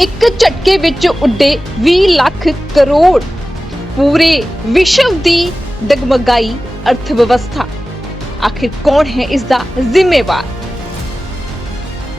ਇੱਕ ਝਟਕੇ ਵਿੱਚ ਉੱਡੇ 20 ਲੱਖ ਕਰੋੜ। ਪੂਰੇ ਵਿਸ਼ਵ ਦੀ ਦਗਮਗਾਈ ਅਰਥ ਵਿਵਸਥਾ ਆਖਿਰ ਕੌਣ ਹੈ ਇਸ ਦਾ ਜ਼ਿੰਮੇਵਾਰ?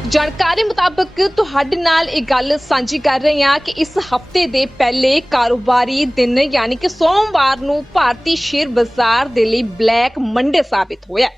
ਜਾਣਕਾਰੀ ਮੁਤਾਬਕ ਤੁਹਾਡੇ ਨਾਲ ਇਹ ਗੱਲ ਸਾਂਝੀ ਕਰ ਰਹੇ ਹਾਂ ਕਿ ਇਸ ਹਫ਼ਤੇ ਦੇ ਪਹਿਲੇ ਕਾਰੋਬਾਰੀ ਦਿਨ ਯਾਨੀ ਕਿ ਸੋਮਵਾਰ ਨੂੰ ਭਾਰਤੀ ਸ਼ੇਅਰ ਬਾਜ਼ਾਰ ਦੇ ਲਈ ਬਲੈਕ ਮੰਡੇ ਸਾਬਿਤ ਹੋਇਆ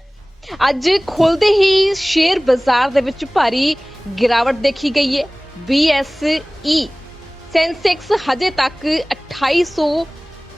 ਅੱਜ ਖੁੱਲਦੇ ਹੀ ਸ਼ੇਅਰ ਬਾਜ਼ਾਰ ਦੇ ਵਿੱਚ ਭਾਰੀ ਗਿਰਾਵਟ ਦੇਖੀ ਗਈ ਹੈ। BSE ਸੈਂਸੈਕਸ ਹਜੇ ਤੱਕ 2800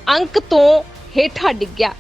ਅੰਕ ਤੋਂ ਹੇਠਾਂ ਡਿੱਗਿਆ।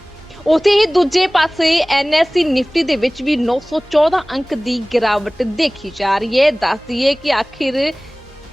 ਉਥੇ ਹੀ ਦੂਜੇ ਪਾਸੇ NSE ਨਿਫਟੀ ਦੇ ਵਿੱਚ ਵੀ 914 ਅੰਕ ਦੀ ਗਿਰਾਵਟ ਦੇਖੀ ਜਾ ਰਹੀ ਹੈ। ਦੱਸ ਦਈਏ ਕਿ ਆਖਿਰ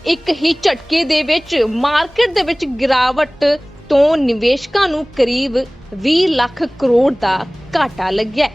ਇੱਕ ਹੀ ਝਟਕੇ ਦੇ ਵਿੱਚ ਮਾਰਕੀਟ ਦੇ ਵਿੱਚ ਗਿਰਾਵਟ ਤੋਂ ਨਿਵੇਸ਼ਕਾਂ ਨੂੰ ਕਰੀਬ 20 ਲੱਖ ਕਰੋੜ ਦਾ ਘਾਟਾ ਲੱਗਿਆ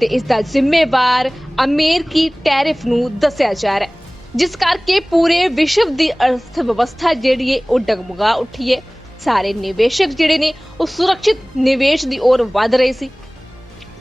ਤੇ ਇਸ ਦਾ ਜ਼ਿੰਮੇਵਾਰ ਅਮਰੀਕੀ ਟੈਰਿਫ ਨੂੰ ਦੱਸਿਆ ਜਾ ਰਿਹਾ ਹੈ। ਜਿਸ ਕਰਕੇ ਪੂਰੇ ਵਿਸ਼ਵ ਦੀ ਅਰਥ ਵਿਵਸਥਾ ਜਿਹੜੀ ਹੈ ਉਹ ਡਗਮਗਾ ਉੱਠੀ ਹੈ। ਸਾਰੇ ਨਿਵੇਸ਼ਕ ਜਿਹੜੇ ਨੇ, ਉਹ ਸੁਰੱਖਿਅਤ ਨਿਵੇਸ਼ ਦੀ ओर ਵਧ ਰਹੇ ਸੀ।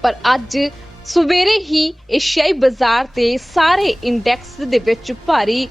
ਪਰ ਅੱਜ ਸਵੇਰੇ ਹੀ ਏਸ਼ੀਆਈ ਬਾਜ਼ਾਰ ਤੇ ਸਾਰੇ ਇੰਡੈਕਸ ਦੇ ਵਿੱਚ ਭਾਰੀ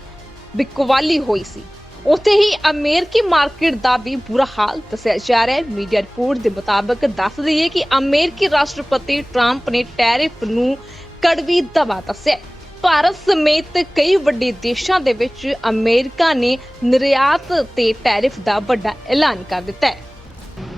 ਬਿਕਵਾਲੀ ਹੋਈ ਸੀ। ਉੱਥੇ ਹੀ ਅਮਰੀਕੀ ਮਾਰਕੀਟ ਦਾ ਵੀ ਬੁਰਾ ਹਾਲ ਦੱਸਿਆ ਜਾ ਰਿਹਾ ਹੈ। ਮੀਡੀਆ ਰਿਪੋਰਟ ਦੇ ਮੁਤਾਬਕ ਦੱਸ ਦਈਏ ਕਿ ਅਮਰੀਕੀ ਰਾਸ਼ਟਰਪਤੀ ਟਰੰਪ ਨੇ ਟੈਰਿਫ ਨੂੰ ਕੜਵੀ ਦਵਾ ਦੱਸਿਆ ਭਾਰਤ ਸਮੇਤ ਕਈ ਵੱਡੇ ਦੇਸ਼ਾਂ ਦੇ ਵਿੱਚ ਅਮਰੀਕਾ ਨੇ ਨਿਰਯਾਤ ਤੇ ਟੈਰਿਫ ਦਾ ਵੱਡਾ ਐਲਾਨ ਕਰ ਦਿੱਤਾ ਹੈ।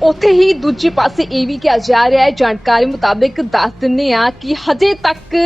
ਉੱਥੇ ਹੀ ਦੂਜੇ ਪਾਸੇ ਇਹ ਵੀ ਕਿਹਾ ਜਾ ਰਿਹਾ ਹੈ, ਜਾਣਕਾਰੀ ਮੁਤਾਬਕ ਦੱਸ ਦਿੰਨੇ ਆ ਕਿ ਹਜੇ ਤੱਕ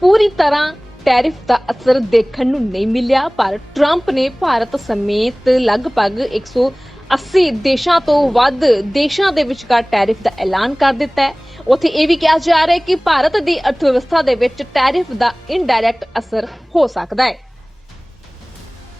ਪੂਰੀ ਤਰ੍ਹਾਂ ਟੈਰਿਫ ਦਾ ਅਸਰ ਦੇਖਣ ਨੂੰ ਨਹੀਂ ਮਿਲਿਆ, ਪਰ ਟਰੰਪ ਨੇ ਭਾਰਤ ਸਮੇਤ ਲਗਭਗ 180 ਦੇਸ਼ਾਂ ਤੋਂ ਵੱਧ ਦੇਸ਼ਾਂ ਦੇ ਵਿਚਕਾਰ ਟੈਰਿਫ ਦਾ ਐਲਾਨ ਕਰ ਦਿੱਤਾ ਹੈ। ਉੱਥੇ ਇਹ ਵੀ ਕਿਹਾ ਜਾ ਰਿਹਾ ਹੈ ਕਿ ਭਾਰਤ ਦੀ ਅਰਥ ਵਿਵਸਥਾ ਦੇ ਵਿੱਚ ਟੈਰਿਫ ਦਾ ਇਨਡਾਇਰੈਕਟ ਅਸਰ ਹੋ ਸਕਦਾ ਹੈ।